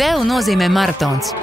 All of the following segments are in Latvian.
Tev nozīmē maratons.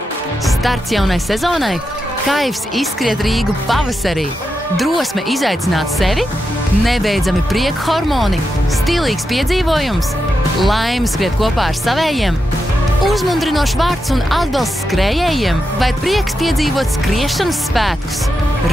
Starts jaunai sezonai, kaivs izskriet Rīgu pavasarī, drosme izaicināt sevi, nebeidzami prieka hormoni, stilīgs piedzīvojums, laime skriet kopā ar savējiem, uzmundrinošs vārds un atbalsts skrējējiem vai prieks piedzīvot skriešanas svētkus.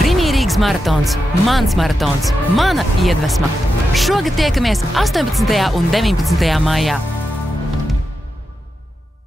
Rimīrīgs maratons, mans maratons, mana iedvesma. Šogad tiekamies 18. un 19. maijā.